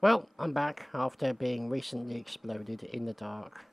Well, I'm back after being recently exploded in the dark.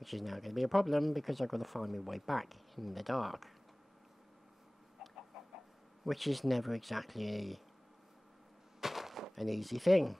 Which is now going to be a problem because I've got to find my way back in the dark. Which is never exactly an easy thing.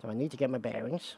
So I need to get my bearings.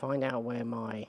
Find out where my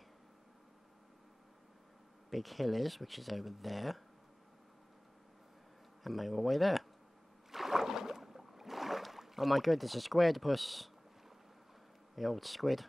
big hill is, which is over there and make our way there. Oh my there's a puss. The old squid.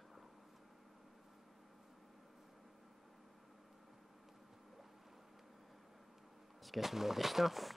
Let's get some more of this stuff.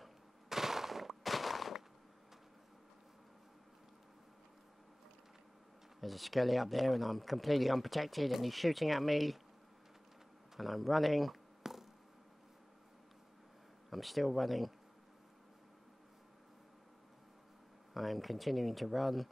There's a skelly up there and I'm completely unprotected and he's shooting at me. And I'm running. I'm still running. I am continuing to run.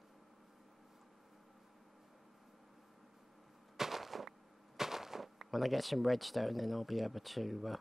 When I get some redstone then I'll be able to uh,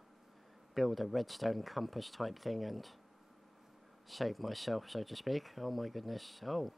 build a redstone compass type thing and save myself so to speak. Oh my goodness. Oh.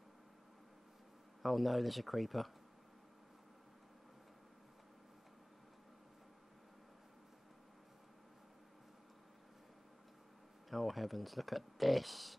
Oh no, there's a creeper. Oh heavens, look at this.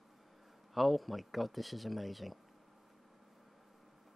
Oh my god, this is amazing.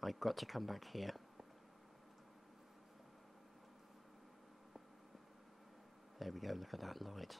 I've got to come back here. There we go, look at that light.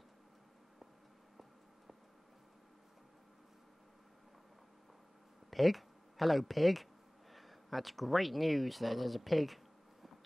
Pig? Hello, pig. That's great news there, there's a pig.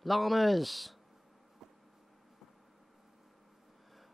Llamas!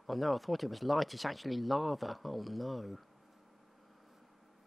Oh no, I thought it was light, it's actually lava. Oh no.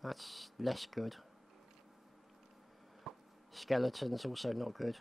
That's less good. Skeletons also not good.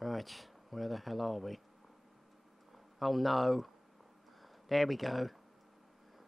Right, where the hell are we? Oh no. There we go.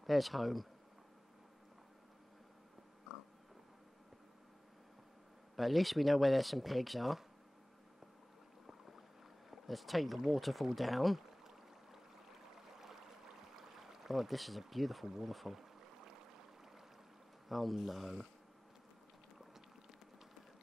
There's home. But at least we know where there's some pigs are. Let's take the waterfall down. God, this is a beautiful waterfall. Oh no.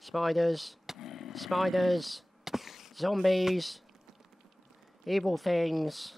Spiders! Spiders! Zombies! Evil things!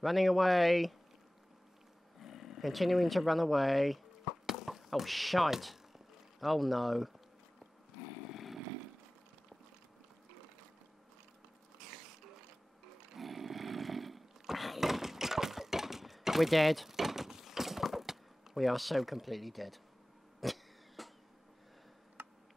Running away! Continuing to run away. Oh, shite! Oh no. We're dead. We are so completely dead.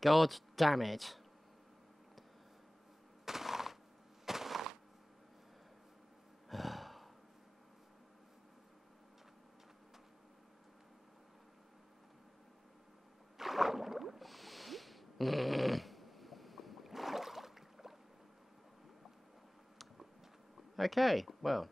God damn it. Okay, well,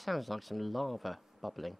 That sounds like some lava bubbling.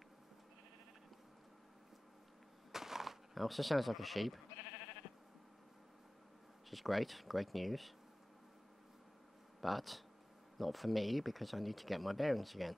It also sounds like a sheep. Which is great, great news. But, not for me, because I need to get my bearings again.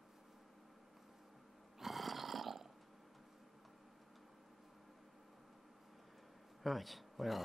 Right, where are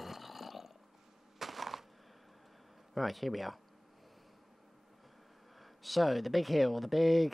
we? Right, here we are. So, the big hill, the big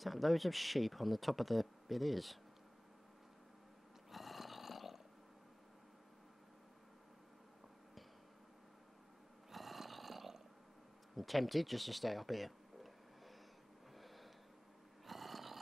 is that loads of sheep on the top of the... It is. I'm tempted just to stay up here.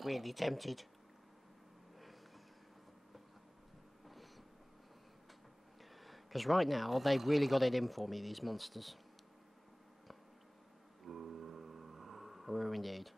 Really tempted. Because right now, they've really got it in for me, these monsters. Oh, indeed.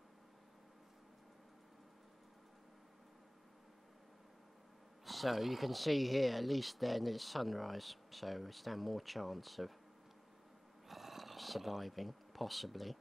So you can see here, at least then it's sunrise, so we stand more chance of surviving, possibly,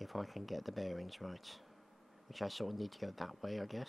if I can get the bearings right. Which I sort of need to go that way, I guess.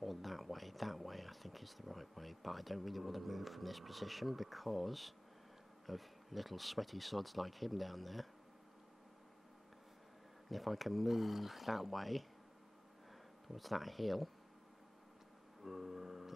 Or that way, that way I think is the right way. But I don't really want to move from this position because of little sweaty sods like him down there. And if I can move that way, towards that hill,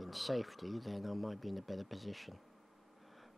in safety, then I might be in a better position.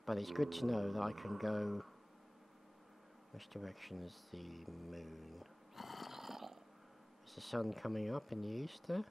But it's good to know that I can go... Which direction is the moon? Is the sun coming up in the east there?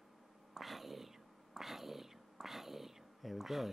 There we go.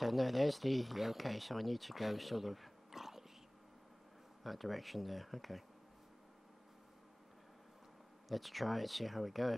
So no, there's the... Okay, so I need to go sort of... That direction there, okay. Let's try and see how it goes.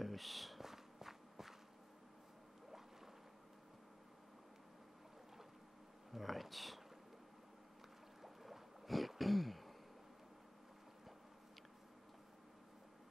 Right.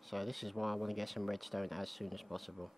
so this is why I want to get some redstone as soon as possible.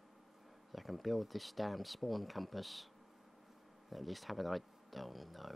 So I can build this damn spawn compass. At least have an I oh, don't know.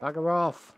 Bugger off!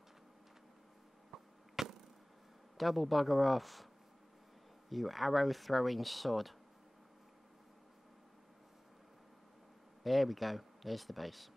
Double bugger off. You arrow throwing sod. There we go. There's the base.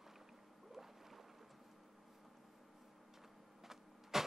Let's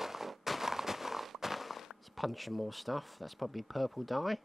punch some more stuff. That's probably purple dye.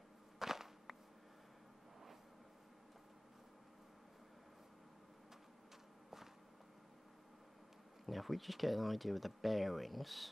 Now if we just get an idea of the bearings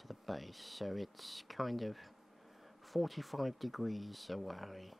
to the base, so it's kind of 45 degrees away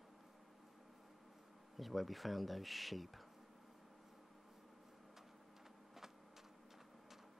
is where we found those sheep.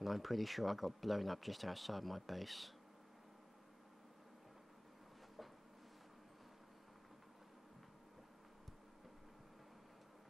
And I'm pretty sure I got blown up just outside my base.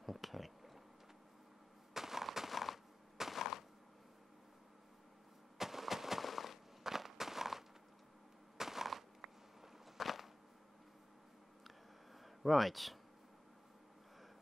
Okay. Right.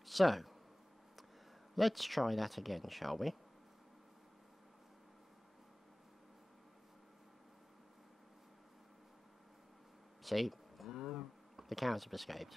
So, let's try that again, shall we? See? The cows have escaped.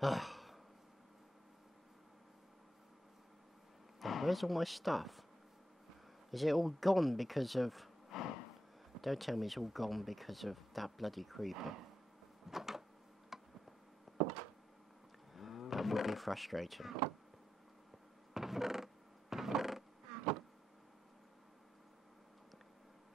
Where's all my stuff? Is it all gone because of... Don't tell me it's all gone because of that bloody creeper. That would be frustrating.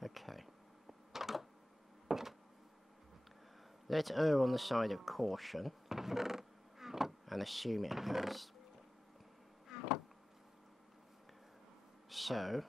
Okay. Let's err on the side of caution and assume it has. So,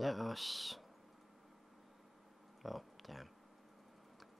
let us, oh damn,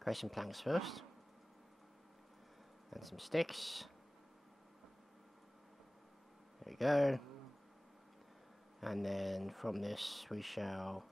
create some planks first, and some sticks, there we go, and then from this we shall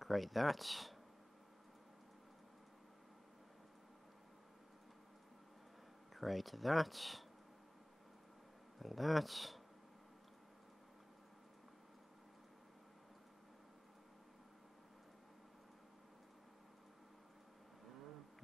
create that, create that, and that,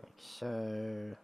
like so,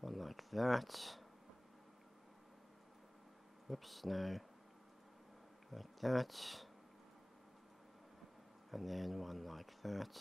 one like that, whoops, no, like that, and then one like that,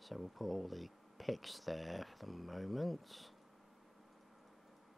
so we'll put all the picks there for the moment,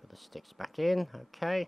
put the sticks back in, okay,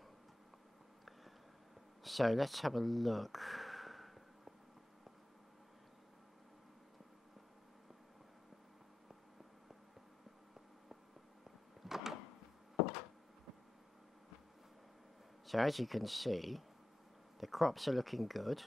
so let's have a look. So as you can see, the crops are looking good.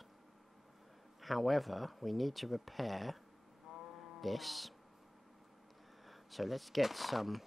However, we need to repair this. So let's get some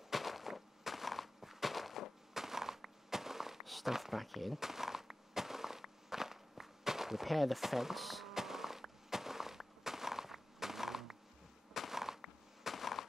stuff back in. repair the fence.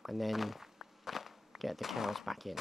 And then get the cows back in.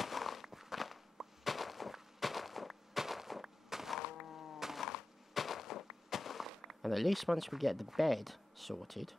And at least once we get the bed sorted,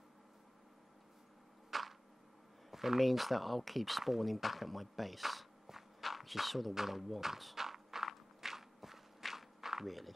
it means that I'll keep spawning back at my base, which is sort of what I want, really.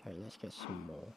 Okay, let's get some more.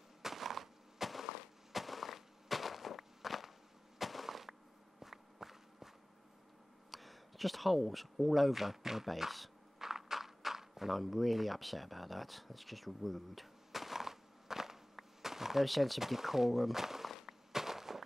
Just holes all over my base. And I'm really upset about that. That's just rude. No sense of decorum.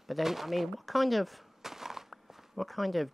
But then, I mean, what kind of... What kind of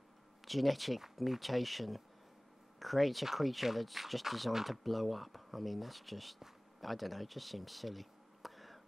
genetic mutation creates a creature that's just designed to blow up? I mean, that's just... I don't know, it just seems silly.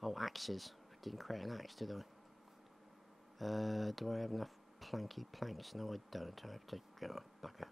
Oh, axes. Didn't create an axe, did I? Uh, do I have enough planky planks? No, I don't. I have to go. Oh, bugger.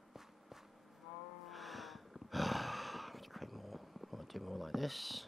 create more. I'll do more like this.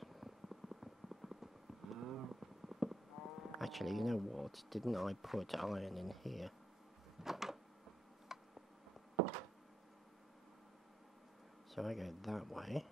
Actually, you know what? Didn't I put iron in here? So I go that way.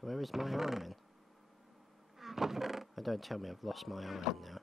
What? Where is my iron? Oh, don't tell me I've lost my iron now.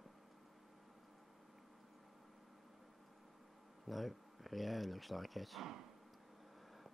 No. Yeah, it looks like it.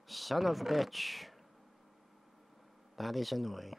Son of bitch. That is annoying.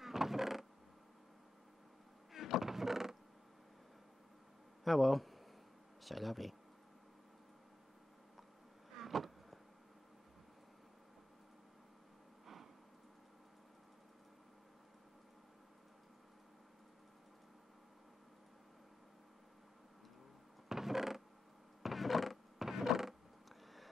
Oh well. So lovely.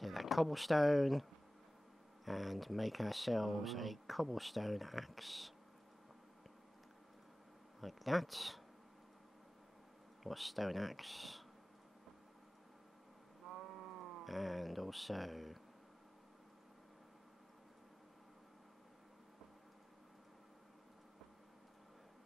Take that cobblestone and make ourselves a cobblestone axe. Like that. Or stone axe. And also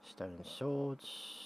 stone swords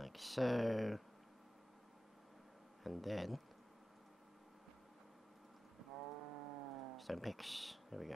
like so and then stone picks. There we go.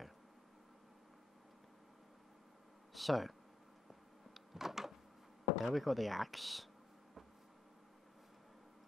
So now we've got the axe.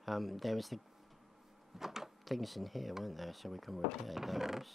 Um, there was the things in here weren't there? So we can repair those.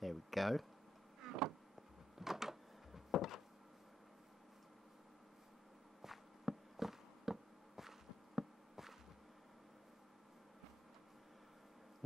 There we go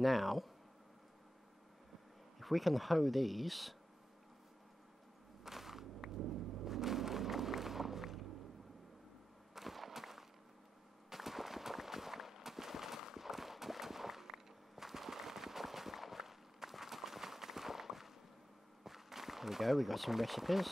Now, if we can hoe these, There we go, we got some recipes.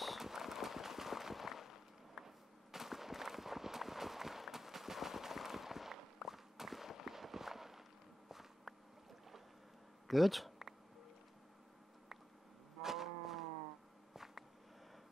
Good.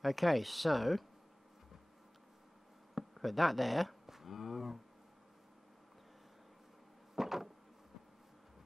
Okay, so put that there.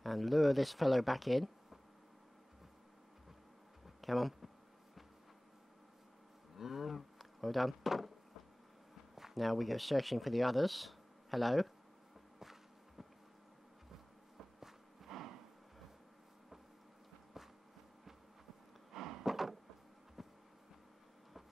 And lure this fellow back in. Come on. Well done. Now we go searching for the others. Hello.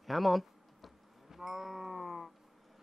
Come on.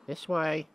This way.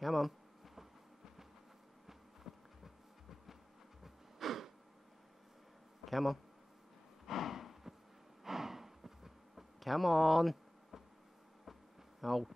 Come on. Come on. Come on. Oh,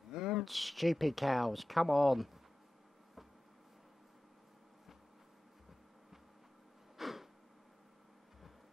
stupid cows. Come on.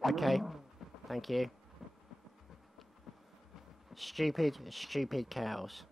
Okay. Thank you. Stupid, stupid cows.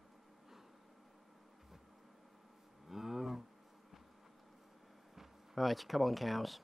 Right, come on cows.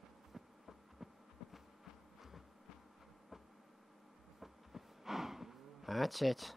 That's it.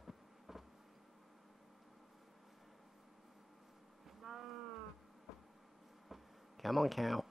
Come on, cow.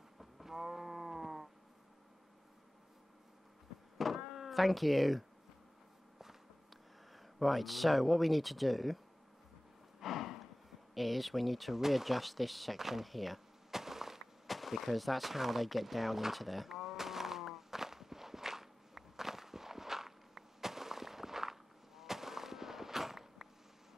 Thank you. Right, so what we need to do is we need to readjust this section here because that's how they get down into there.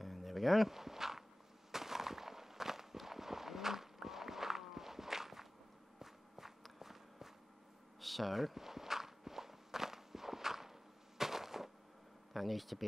And there we go. So,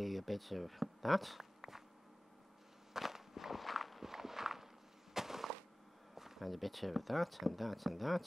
a bit of that. And a bit of that, and that, and that.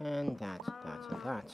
And that, that, and that.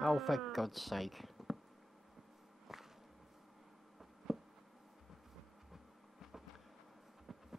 Oh, for God's sake.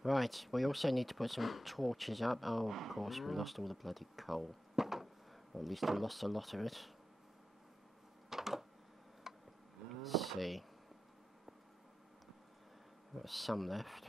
Right, we also need to put some torches up. Oh, of course, we mm. lost all the bloody coal. Or at least we lost a lot of it. Let's mm. see. Got some left.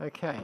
Okay.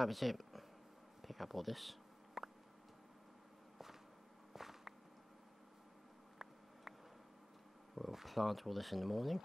That was it. Pick up all this. We'll plant all this in the morning.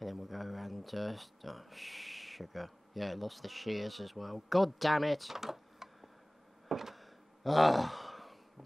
And then we'll go and, uh, oh, sugar. Yeah, lost the shears as well. God damn it! Ah,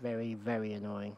very, very annoying.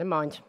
Never mind.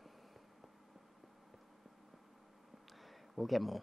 We'll get more.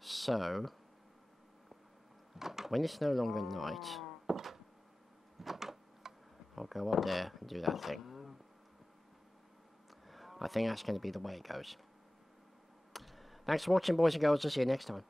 So, when it's no longer night, I'll go up there and do that thing. I think that's going to be the way it goes. Thanks for watching, boys and girls. I'll see you next time.